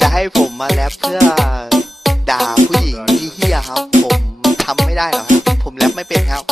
จะให้ผมมาแรปเพื่อด่าผู้หญิงที่เฮียครับ ผมทำไม่ได้หรอกครับ ผมแรปไม่เป็นครับ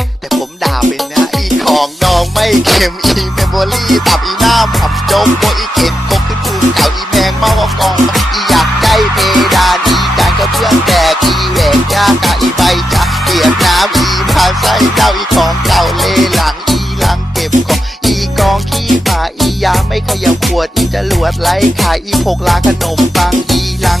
แต่ผมด่าเป็นนะ อีของดองไม่เค็มอีเมมโมรี่ตับอีหน้าผับจมโบอีเกตกกขึ้นภูเขาอีแมงเมากกองอีอยากได้เพดานอีการกระเบื้องแตกอีแหวกยากะอีใบจะเปียกน้ำอีผ่านไส้เจ้าอีของเก่าเลหลังอีหลังเก็บของอีกองขี้หมาอียาไม่ขยับ ขวดอีจรวดไล่ขายอีพกลาขนมปังอีลัง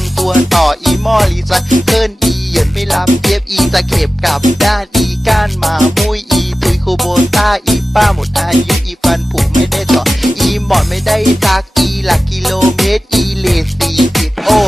ตัวต่ออีหม้อรีไซเคิลอีเหยินไม่รับเย็บอีตะเข็บกลับด้านอีก้านหมามุยอีตุยคูโบต้าอีป้าหมดอายุอีฟันผุไม่ได้ต่ออีหมอนไม่ได้ซักอีหลักกิโลเมตรอีเลสสี่สิบโอ้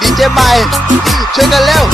ดีเจไมช่วยกันเร็ว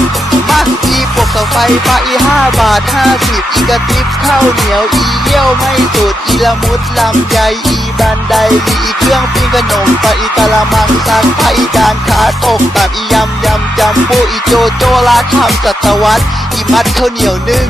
มาอี ปกเสาไฟฟ้าอีห้าบาทห้าสิบอีกระติบข้าวเหนียวอีเยี่ยวไม่สุดอีละมุดลำใหญ่อีบันไดลีอีเครื่องปิ้งขนมปลาอีกะละมังซักผ้าอีการขาตกตับอียำยำจำปูอีโจโจลาคำสัตวัตอีมัดข้าวเหนียวนึ่ง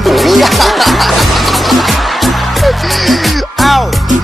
เอ้า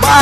มา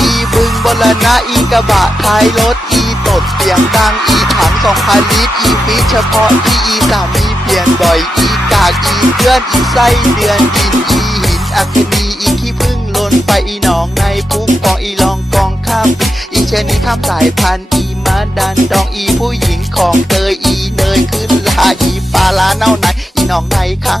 อีบึงบรณะอีกระบะท้ายรถอีตดเสียงดังอีถังสองพันลิตรอีฟิตเฉพาะที่อีสามี ลียนบ่อยอีกากอีเพื่อนอีไส้เดือนดินอีหินอัคนีอีขี้พึ่งลนไปอีหนองในปุ๊กกองอีลองกองข้ามอีชนีข้ามสายพันธุ์อีมาดันดองอีผู้หญิงของเตยอีเนยขึ้นลาอีปลาลาเน่าในอีหนองในข้าง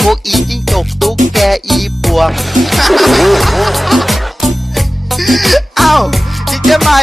คุกอีจิ้งจกตุ๊กแกอีปวกเอ้าดิเจใหม่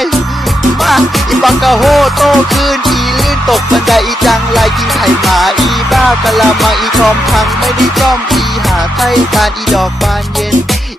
มาอีปังกะโฮโตคืนอีลื่น ตกบันไดอีจังไรกินไข่หมาอีบ้ากะละมังอีคอมพังไม่ได้ซ่อมอีหาไส้ทานอีดอกบานเย็น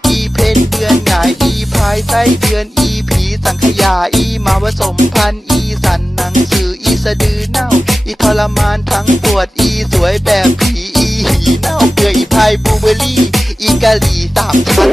อีเพนเดือนหงายอีพายไส้เดือนอีผีสังขยาอีมาผสมพันอีสันหนังสืออีสะดือเน่า อีทรมานทั้งปวดอีสวยแบบผีอีหีเน่าเบื่ออีพายบูเบอรี่ อีกะหรี่สามชั้น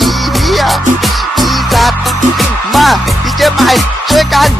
อีเดียอีสัตว์มาพี่เจใหม่ กัน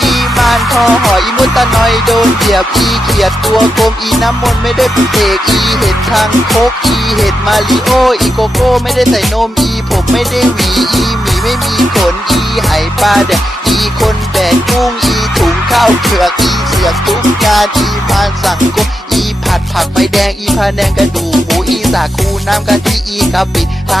อีมานคอหอยอีมุตะนอยโดนเหยียบอีเขียดตัวกลมอีน้ำมนต์ไม่ได้ปลุเสกอีเห็ดทางคกอีเห็ดมาริโออีโกโก้ไม่ได้ใส่นมอีผมไม่ได้หวีอีหมีไม่มีขนอีไหปลาแดกอีคนแบกกุ้งอีถุงข้าวเผือกอีเสือกทุกงานอีพานสั่งกุ๊กอีผัดผักใบแดงอีพาแดงกระดูกหมูอีสาคูน้ำกะทิอีกะปิทา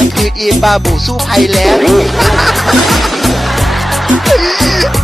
งคืนอีปลาบูสู้ภัยแล้ง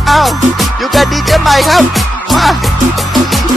อ้าวอยู่กันดีเจใหม่ครับมา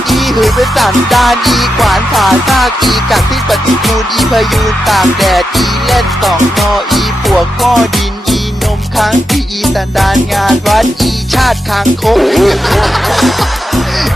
อีหือเป็นสันดานอีขวานผ่าซากอีกัดที่ปฏิกูลอีพยูนตากแดดอีเล่นสองนออีปวกก้อดินอีนมค้างที่อีสันดานงานวัดอีชาติคางคก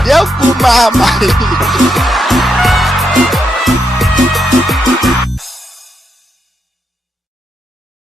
เดี๋ยวกูมาใหม่